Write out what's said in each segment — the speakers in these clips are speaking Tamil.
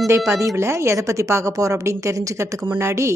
இந்த பதிவில் எதை பற்றி பார்க்க போகிறோம் அப்படின்னு தெரிஞ்சுக்கிறதுக்கு முன்னாடி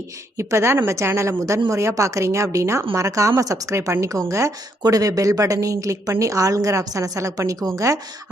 இப்போ தான் நம்ம சேனலை முதன் முறையாக பார்க்குறீங்க அப்படின்னா மறக்காமல் சப்ஸ்கிரைப் பண்ணிக்கோங்க. கூடவே பெல் பட்டனையும் கிளிக் பண்ணி ஆளுங்கிற ஆப்ஷனை செலக்ட் பண்ணிக்கோங்க.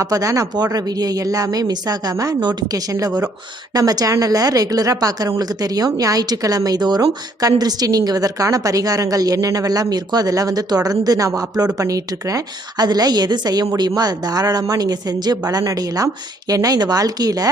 அப்போ தான் நான் போடுற வீடியோ எல்லாமே மிஸ் ஆகாமல் நோட்டிஃபிகேஷனில் வரும். நம்ம சேனலை ரெகுலராக பார்க்குறவங்களுக்கு தெரியும். ஞாயிற்றுக்கிழமை தோறும் கண் திருஷ்டி நீங்குவதற்கான பரிகாரங்கள் என்னென்னவெல்லாம் இருக்கோ அதெல்லாம் வந்து தொடர்ந்து நான் அப்லோடு பண்ணிகிட்ருக்கிறேன் அதில் எது செய்ய முடியுமோ அதை தாராளமாக நீங்கள் செஞ்சு பலனடையலாம். ஏன்னா இந்த வாழ்க்கையில்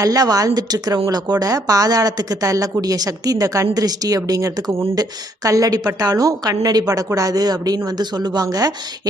நல்லா வாழ்ந்துட்டுருக்கிறவங்கள கூட பாதாளத்துக்கு தள்ளக்கூடிய சக்தி இந்த கண் திருஷ்டி அப்படிங்கிறதுக்கு உண்டு. கல்லடி பட்டாலும் கண்ணடி படக்கூடாது அப்படின்னு வந்து சொல்லுவாங்க.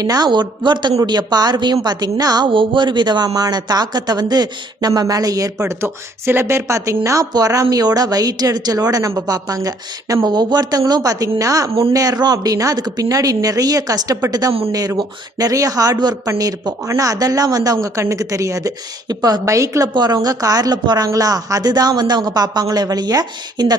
ஏன்னா ஒவ்வொருத்தங்களுடைய பார்வையும் பார்த்திங்கன்னா ஒவ்வொரு விதமான தாக்கத்தை வந்து நம்ம மேலே ஏற்படுத்தும். சில பேர் பார்த்திங்கன்னா பொறாமையோட வயிற்றெரிச்சலோட நம்ம பார்ப்பாங்க. நம்ம ஒவ்வொருத்தங்களும் பார்த்திங்கன்னா முன்னேறோம் அப்படின்னா அதுக்கு பின்னாடி நிறைய கஷ்டப்பட்டு தான் முன்னேறுவோம். நிறைய ஹார்ட் ஒர்க் பண்ணியிருப்போம். ஆனால் அதெல்லாம் வந்து அவங்க கண்ணுக்கு தெரியாது. இப்போ பைக்கில் போகிறவங்க காரில் போகிறாங்களா அதுதான் வந்து அவங்க பார்ப்பாங்களே வழிய இந்த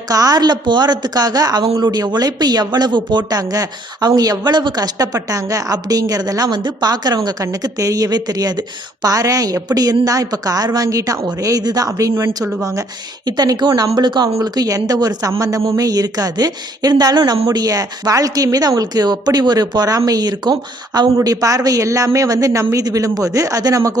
காரில் போகிறதுக்காக அவங்களுடைய உழைப்பு எவ்வளவு போட்டாங்க அவங்க எவ்வளவு கஷ்டப்பட்டாங்க அப்படிங்கிறதெல்லாம் வந்து பார்க்குறவங்க கண்ணுக்கு தெரியவே தெரியாது. பாரு எப்படி இருந்தால் இப்போ கார் வாங்கிட்டான் ஒரே இதுதான் அப்படின்னு சொல்லுவாங்க. இத்தனைக்கும் நம்மளுக்கும் அவங்களுக்கும் எந்த ஒரு சம்மந்தமுமே இருக்காது. இருந்தாலும் நம்முடைய வாழ்க்கை மீது அவங்களுக்கு எப்படி ஒரு பொறாமை இருக்கும் அவங்களுடைய பார்வை எல்லாமே வந்து நம்ம மீது விழும்போது அது நமக்கு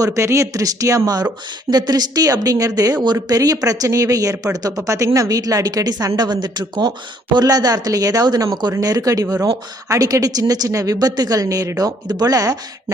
ஒரு பெரிய திருஷ்டியாக மாறும். இந்த திருஷ்டி அப்படிங்கிறது ஒரு பெரிய பிரச்சனையவே ஏற்படுத்தும். இப்போ பார்த்திங்கன்னா வீட்டில் அடிக்கடி சண்டை வந்துட்டுருக்கோம். பொருளாதாரத்தில் ஏதாவது நமக்கு ஒரு நெருக்கடி வரும். அடிக்கடி சின்ன சின்ன விபத்துகள் நேரிடும். இதுபோல்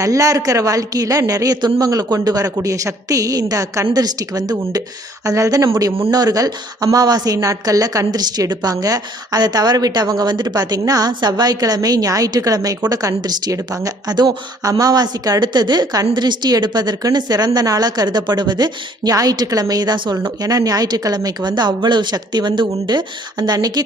நல்லா இருக்கிற வாழ்க்கையில் நிறைய துன்பங்களை கொண்டு வரக்கூடிய சக்தி இந்த கண் திருஷ்டிக்கு வந்து உண்டு. அதனால தான் நம்முடைய முன்னோர்கள் அமாவாசை நாட்களில் கண் திருஷ்டி எடுப்பாங்க. அதை தவற விட்டவங்க வந்துட்டு பார்த்திங்கன்னா செவ்வாய்க்கிழமை ஞாயிற்றுக்கிழமை கூட கண் திருஷ்டி எடுப்பாங்க. அதுவும் அமாவாசைக்கு அடுத்தது கண் திருஷ்டி எடுப்பதற்குன்னு சிறந்த நாளாக கருதப்படுவது ஞாயிற்றுக்கிழமையை தான் சொல்லணும். ஏன்னா ஞாயிற்றுக்கிழமைக்கு வந்து அவ்வளவு சக்தி வந்து உண்டு. அந்த அன்னைக்கு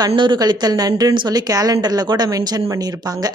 கண்ணூறு கழித்தல் நன்றுன்னு சொல்லி கேலண்டரில் கூட மென்ஷன் பண்ணியிருப்பாங்க.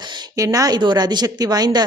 ஏன்னா இது ஒரு அதிசக்தி வாய்ந்த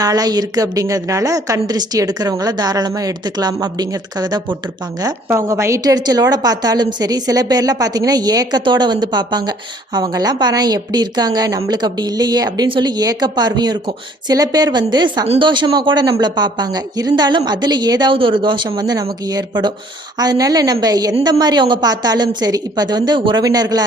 நாளாக இருக்குது அப்படிங்கிறதுனால கண் திருஷ்டி எடுக்கிறவங்கள தாராளமாக எடுத்துக்கலாம் அப்படிங்கிறதுக்காக தான் போட்டிருப்பாங்க. இப்போ அவங்க வயிற்றெரிச்சலோட பார்த்தாலும் சரி சில பேர்லாம் பார்த்தீங்கன்னா ஏக்கத்தோடு வந்து பார்ப்பாங்க. அவங்கெல்லாம் பாரு எப்படி இருக்காங்க? நம்மளுக்கு அப்படி இல்லையே அப்படின்னு சொல்லி ஏக்க பார்வையும் இருக்கும். சில பேர் வந்து சந்தோஷமாக கூட நம்மளை பார்ப்பாங்க. இருந்தாலும் அதில் ஏதாவது ஒரு தோஷம் வந்து நமக்கு ஏற்படும். அதனால நம்ம எந்த மாதிரி அவங்க பார்த்தாலும் சரி இப்போ அது வந்து உறவினர்களாக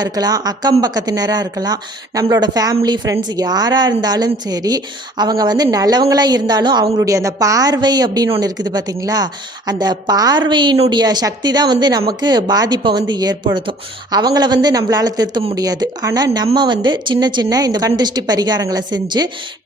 இருக்கலாம் அக்கம் பக்கத்தினராக இருக்கலாம் நம்மளோட ஃபேமிலி ஃப்ரெண்ட்ஸ் யாராக இருந்தாலும் சரி அவங்க வந்து நல்லவங்களாக இருந்தாலும் அவங்களுடைய அந்த பார்வை அப்படின்னு ஒன்று இருக்குது பார்த்தீங்களா அந்த பார்வையினுடைய சக்தி தான் வந்து நமக்கு பாதிப்பை வந்து ஏற்படுத்தும். அவங்கள வந்து நம்மளால் திருத்த முடியாது. ஆனால் நம்ம வந்து சின்ன சின்ன இந்த கண்டிஷ்டி பரிகாரங்களை செஞ்சு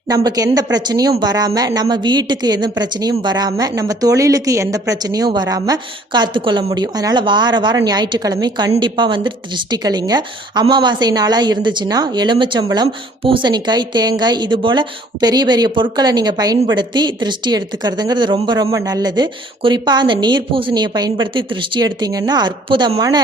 நம்மளுக்கு எந்த பிரச்சனையும் வராமல் நம்ம வீட்டுக்கு எதுவும் பிரச்சனையும் வராமல் நம்ம தொழிலுக்கு எந்த பிரச்சனையும் வராமல் காத்துக்கொள்ள முடியும். அதனால் வார வாரம் ஞாயிற்றுக்கிழமை கண்டிப்பாக வந்து திருஷ்டிக்கலிங்க. அமாவாசை நாளாக இருந்துச்சுன்னா எலுமிச்சம்பழம் பூசணிக்காய் தேங்காய் இது போல் பெரிய பெரிய பொருட்களை நீங்கள் பயன்படுத்தி திருஷ்டி எடுத்துக்கிறதுங்கிறது ரொம்ப ரொம்ப நல்லது. குறிப்பாக அந்த நீர் பூசணியை பயன்படுத்தி திருஷ்டி எடுத்தீங்கன்னா அற்புதமான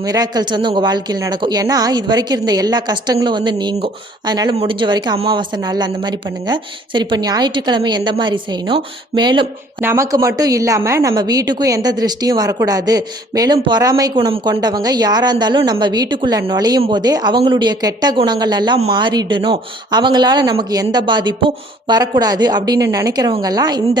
மிராக்கல்ஸ் வந்து உங்கள் வாழ்க்கையில் நடக்கும். ஏன்னா இது வரைக்கும் இருந்த எல்லா கஷ்டங்களும் வந்து நீங்கும். அதனால் முடிஞ்ச வரைக்கும் அமாவாசை நாளில் அந்த மாதிரி பண்ணுங்கள் சரி இப்போ ஞாயிற்றுக்கிழமை எந்த மாதிரி செய்யணும்? மேலும் நமக்கு மட்டும் இல்லாமல் நம்ம வீட்டுக்கும் எந்த திருஷ்டியும் வரக்கூடாது. மேலும் பொறாமை குணம் கொண்டவங்க யாராக இருந்தாலும் நம்ம வீட்டுக்குள்ளே நுழையும் போதே அவங்களுடைய கெட்ட குணங்கள் எல்லாம் மாறிடணும். அவங்களால நமக்கு எந்த பாதிப்பும் வரக்கூடாது அப்படின்னு நினைக்கிறவங்கெல்லாம் இந்த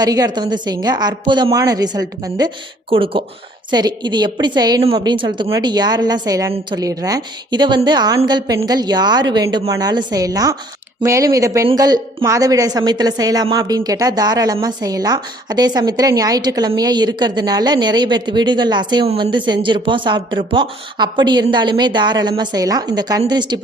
பரிகாரத்தை வந்து செய்யுங்க. அற்புதமான ரிசல்ட் வந்து கொடுக்கும். சரி இது எப்படி செய்யணும் அப்படின்னு சொல்கிறதுக்கு முன்னாடி யாரெல்லாம் செய்யலாம்னு சொல்லிடுறேன். இதை வந்து ஆண்கள் பெண்கள் யார் வேண்டுமானாலும் செய்யலாம். மேலும் இதை பெண்கள் மாதவிடாய் சமயத்தில் செய்யலாமா அப்படின்னு கேட்டால் தாராளமாக செய்யலாம். அதே சமயத்தில் ஞாயிற்றுக்கிழமையாக இருக்கிறதுனால நிறைய பேர்த்து வீடுகளில் அசைவம் வந்து செஞ்சுருப்போம் சாப்பிட்ருப்போம் அப்படி இருந்தாலுமே தாராளமாக செய்யலாம். இந்த கந்திருஷ்டி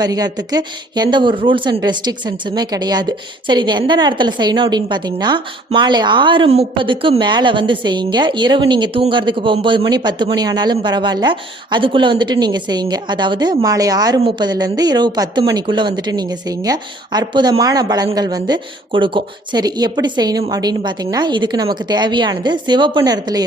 பரிகாரத்துக்கு எந்த ஒரு ரூல்ஸ் அண்ட் ரெஸ்ட்ரிக்ஷன்ஸுமே கிடையாது. சரி இது எந்த நேரத்தில் செய்யணும் அப்படின்னு பார்த்தீங்கன்னா மாலை ஆறு முப்பதுக்கு மேலே வந்து செய்யுங்க. இரவு நீங்கள் தூங்குறதுக்கு ஒம்பது மணி பத்து மணி ஆனாலும் பரவாயில்ல. அதுக்குள்ளே வந்துட்டு நீங்கள் செய்யுங்க. அதாவது மாலை ஆறு முப்பதுலேருந்து இரவு பத்து மணிக்குள்ளே வந்துட்டு நீங்கள் செய்யுங்க. அற்புதமான பலன்கள் வந்து கொடுக்கும். சரி எப்படி செய்யணும் அப்படின்னு பார்த்தீங்கன்னா இதுக்கு நமக்கு தேவையானது சிவப்பு நிறத்தில்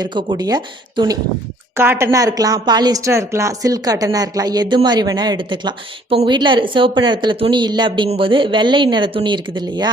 இருக்கக்கூடிய துணி. காட்டனாக இருக்கலாம் பாலிஸ்டராக இருக்கலாம் சில்க் காட்டனாக இருக்கலாம் எது மாதிரி வேணால் எடுத்துக்கலாம். இப்போ உங்கள் வீட்டில் சிவப்பு நிறத்தில் துணி இல்லை அப்படிங்கும்போது வெள்ளை நிற துணி இருக்குது இல்லையா?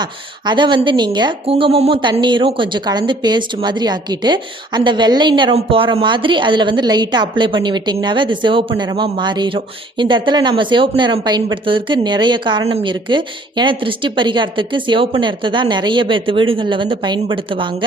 அதை வந்து நீங்கள் குங்குமமும் தண்ணீரும் கொஞ்சம் கலந்து பேஸ்ட் மாதிரி ஆக்கிட்டு அந்த வெள்ளை நிறம் போகிற மாதிரி அதில் வந்து லைட்டாக அப்ளை பண்ணி விட்டிங்கனாவே அது சிவப்பு நிறமாக மாறிடும் இந்த இடத்துல நம்ம சிவப்பு நிறம் பயன்படுத்துவதற்கு நிறைய காரணம் இருக்குது ஏன்னா திருஷ்டி பரிகாரத்துக்கு சிவப்பு நிறத்தை தான் நிறைய பேர்த்து வீடுகளில் வந்து பயன்படுத்துவாங்க.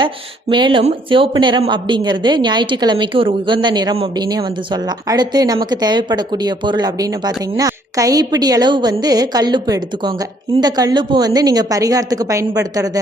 மேலும் சிவப்பு நிறம் அப்படிங்கிறது ஞாயிற்றுக்கிழமைக்கு ஒரு உகந்த நிறம் அப்படின்னே வந்து சொல்லலாம். அடுத்து நமக்கு தேவைப்படக்கூடிய பொருள் அப்படின்னு பார்த்தீங்கன்னா கைப்பிடி அளவு வந்து கல்லுப்பு எடுத்துக்கோங்க. இந்த கல்லுப்பு வந்து நீங்கள் பரிகாரத்துக்கு பயன்படுத்துறத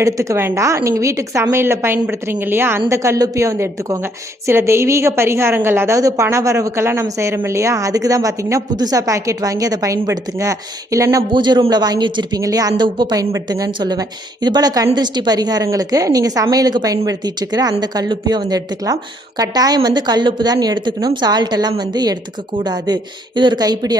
எடுத்துக்க வேண்டாம். நீங்கள் வீட்டுக்கு சமையலில் பயன்படுத்துகிறீங்க இல்லையா அந்த கல்லுப்பையும் வந்து எடுத்துக்கோங்க. சில தெய்வீக பரிகாரங்கள் அதாவது பண வரவுக்கெல்லாம் நம்ம செய்கிறோம் இல்லையா அதுக்கு தான் பார்த்தீங்கன்னா புதுசாக பேக்கெட் வாங்கி அதை பயன்படுத்துங்க. இல்லைன்னா பூஜை ரூமில் வாங்கி வச்சுருப்பீங்க இல்லையா அந்த உப்பை பயன்படுத்துங்கன்னு சொல்லுவேன். இது போல் கண் திருஷ்டி பரிகாரங்களுக்கு நீங்கள் சமையலுக்கு பயன்படுத்திட்டு இருக்கிற அந்த கல்லுப்பையும் வந்து எடுத்துக்கலாம். கட்டாயம் வந்து கல்லுப்பு தான் எடுத்துக்கணும். சால்ட் எல்லாம் வந்து எடுத்துக்க கூடாது. இது ஒரு கைப்பிடி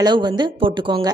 அளவு வந்து போட்டுக்கோங்க.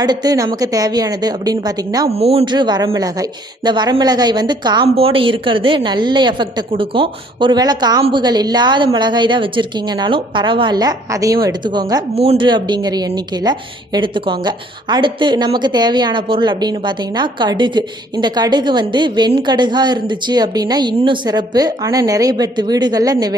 அடுத்து நமக்கு தேவையானது அப்படின்னு பார்த்தீங்கன்னா மூன்று வரமிளகாய். இந்த வரமிளகாய் வந்து காம்போடு இருக்கிறது நல்ல எஃபெக்டை கொடுக்கும். ஒருவேளை காம்புகள் இல்லாத மிளகாய் தான் வச்சுருக்கீங்கனாலும் பரவாயில்ல அதையும் எடுத்துக்கோங்க. மூன்று அப்படிங்கிற எண்ணிக்கையில் எடுத்துக்கோங்க. அடுத்து நமக்கு தேவையான பொருள் அப்படின்னு பார்த்தீங்கன்னா கடுகு. இந்த கடுகு வந்து வெண்கடுகாக இருந்துச்சு அப்படின்னா இன்னும் சிறப்பு. ஆனால் நிறைய பேர்த்து வீடுகளில் இந்த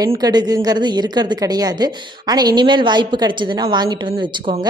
வெண்கடுகுங்கிறது இருக்கு. இருக்கிறது கிடையாது. ஆனால் இனிமேல் வாய்ப்பு கிடைச்சதுன்னா வாங்கிட்டு வந்து வச்சுக்கோங்க.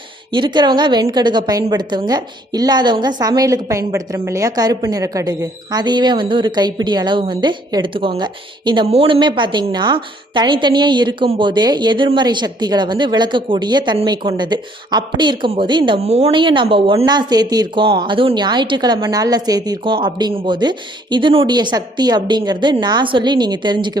இருக்கிறவங்க வெண்கடுகை பயன்படுத்துவங்க. இல்லாதவங்க சமையலுக்கு பயன்படுத்துகிறோம் இல்லையா? கருப்பு நிற கடுகு. அதையவே வந்து ஒரு கைப்பிடி அளவு வந்து எடுத்துக்கோங்க. இந்த மூணுமே பார்த்தீங்கன்னா தனித்தனியாக இருக்கும்போதே எதிர்மறை சக்திகளை வந்து விளக்கக்கூடிய தன்மை கொண்டது. அப்படி இருக்கும்போது இந்த மூணையும் நம்ம ஒன்றா சேர்த்திருக்கோம். அதுவும் ஞாயிற்றுக்கிழமை நாளில் சேர்த்திருக்கோம் அப்படிங்கும்போது இதனுடைய சக்தி அப்படிங்கிறது நான் சொல்லி நீங்கள் தெரிஞ்சுக்க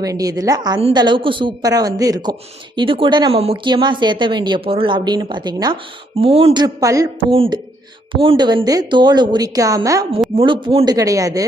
வேண்டியதில்லை. அந்த அளவுக்கு சூப்பராக வந்து இருக்கும். இது கூட நம்ம முக்கியமாக சேர்த்த வேண்டிய பொருள் அப்படின்னு பார்த்தீங்கன்னா மூன்று பல் பூண்டு. பூண்டு வந்து தோல் உரிக்காமல் மு முழு பூண்டு கிடையாது.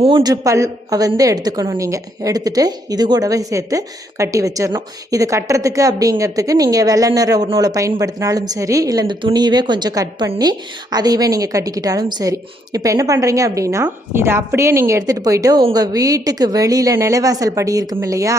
மூன்று பல் வந்து எடுத்துக்கணும் நீங்கள் எடுத்துட்டு இது கூடவே சேர்த்து கட்டி வச்சிடணும். இது கட்டுறதுக்கு அப்படிங்கிறதுக்கு நீங்கள் வெள்ளை நிற ஒரு நூலை பயன்படுத்தினாலும் சரி இல்லை இந்த துணியவே கொஞ்சம் கட் பண்ணி அதையவே நீங்கள் கட்டிக்கிட்டாலும் சரி. இப்போ என்ன பண்ணுறீங்க அப்படின்னா இதை அப்படியே நீங்கள் எடுத்துகிட்டு போயிட்டு உங்கள் வீட்டுக்கு வெளியில் நிலைவாசல் படி இருக்கும் இல்லையா?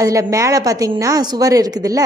அதில் மேலே பார்த்தீங்கன்னா சுவர் இருக்குதுல்ல?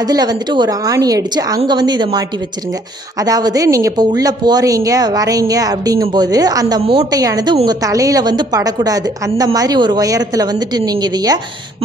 அதில் வந்துட்டு ஒரு ஆணி அடித்து அங்கே வந்து இதை மாட்டி வச்சுருங்க. அதாவது நீங்கள் இப்போ உள்ளே போகிறீங்க வரீங்க அப்படிங்கும்போது அந்த மூட்டையானது உங்கள் தலையில் வந்து படக்கூடாது. அந்த மாதிரி ஒரு உயரத்தில் வந்துட்டு நீங்கள் இதைய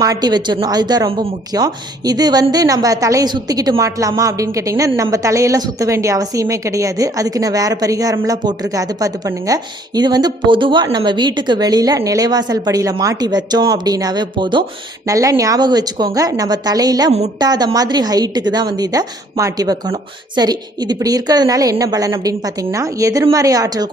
மாட்டி வச்சிடணும். அதுதான் ரொம்ப முக்கியம். இது வந்து நம்ம தலையை சுற்றிக்கிட்டு மாட்டலாமா அப்படின்னு கேட்டிங்கன்னா நம்ம தலையெல்லாம் சுற்ற வேண்டிய அவசியமே கிடையாது. அதுக்கு நான் வேறு பரிகாரம்லாம் போட்டிருக்கேன். அது பார்த்து பண்ணுங்கள் இது வந்து பொதுவாக நம்ம வீட்டுக்கு வெளியில் நிலைவாசல் படியில் மாட்டி வச்சோம் அப்படின்னாவே போதும். நல்லா ஞாபகம் வச்சுக்கோங்க. நம்ம தலையில் முட்டாத மாதிரி ஹைட்டுக்கு தான் வந்து இதை மாட்டி வைக்கணும். சரி இது இப்படி இருக்கிறதுனால என்ன பலன் அப்படின்னு பார்த்தீங்கன்னா எதிர்மறை ஆற்றல்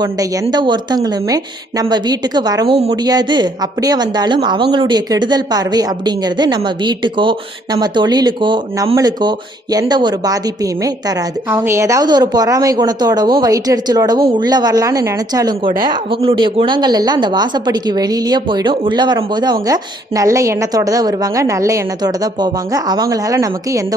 கொண்ட எந்த ஒருத்தங்களுமே நம்ம வீட்டுக்கு வரவும் முடியாது. அப்படியே வந்தாலும் அவங்களுடைய கெடுதல் பார்வை அப்படிங்கிறது நம்ம வீட்டுக்கோ நம்ம தொழிலுக்கோ நம்மளுக்கோ எந்த ஒரு பாதிப்பையுமே தராது. அவங்க ஏதாவது ஒரு பொறாமை குணத்தோடவும் வயிற்றெரிச்சலோடவும் உள்ளே வரலான்னு நினச்சாலும் கூட அவங்களுடைய குணங்கள் எல்லாம் அந்த வாசப்படிக்கு வெளியிலேயே போயிடும். உள்ளே வரும்போது அவங்க நல்ல எண்ணத்தோட தான் வருவாங்க நல்ல எண்ணத்தோட தான் போவாங்க. அவங்களால நமக்கு எந்த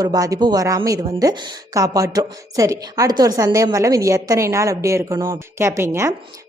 ஒரு பாதிப்பும் வராமல் இது வந்து காப்பாற்றும். சரி அடுத்த ஒரு சந்தேகம் வரலாம். இது எத்தனை நாள் அப்படியே இருக்கணும் கேட்பீங்க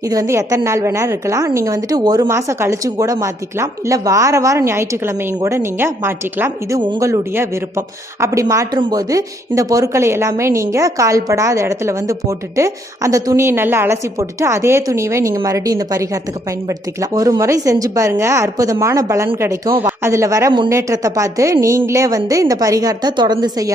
இது வந்து எத்தனை நாள் வேணாலும் இருக்கலாம். நீங்கள் வந்துட்டு ஒரு மாதம் கழிச்சும் கூட மாற்றிக்கலாம் இல்லை வார வாரம் ஞாயிற்றுக்கிழமையும் கூட நீங்கள் மாற்றிக்கலாம். இது உங்களுடைய விருப்பம். அப்படி மாற்றும்போது இந்த பொருட்களை எல்லாமே நீங்கள் கால்படாத இடத்துல வந்து போட்டுட்டு அந்த துணியை நல்லா அலசி போட்டுட்டு அதே துணியவே நீங்கள் மறுபடியும் இந்த பரிகாரத்துக்கு பயன்படுத்திக்கலாம். ஒரு முறை செஞ்சு பாருங்க. அற்புதமான பலன் கிடைக்கும். அதில் வர முன்னேற்றத்தை பார்த்து நீங்களே வந்து இந்த பரிகாரத்தை தொடர்ந்து செய்ய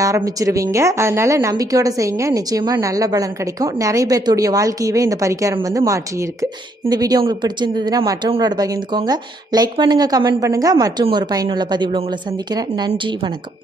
ஆரம்பிச்சிருவீங்க. அதனால நம்பிக்கையோட செய்யுங்க. நிச்சயமாக நல்ல பலன் கிடைக்கும். நிறைய பேர்த்துடைய வாழ்க்கையவே இந்த பரிகாரம் வந்து மாற்றியிருக்கு. இந்த வீடியோ உங்களுக்கு பிடிச்சிருந்ததுன்னா மற்றவங்களோட பகிர்ந்துக்கோங்க. லைக் பண்ணுங்கள் கமெண்ட் பண்ணுங்கள் மற்றும் ஒரு பயனுள்ள பதிவில் உங்களை சந்திக்கிறேன். நன்றி வணக்கம்.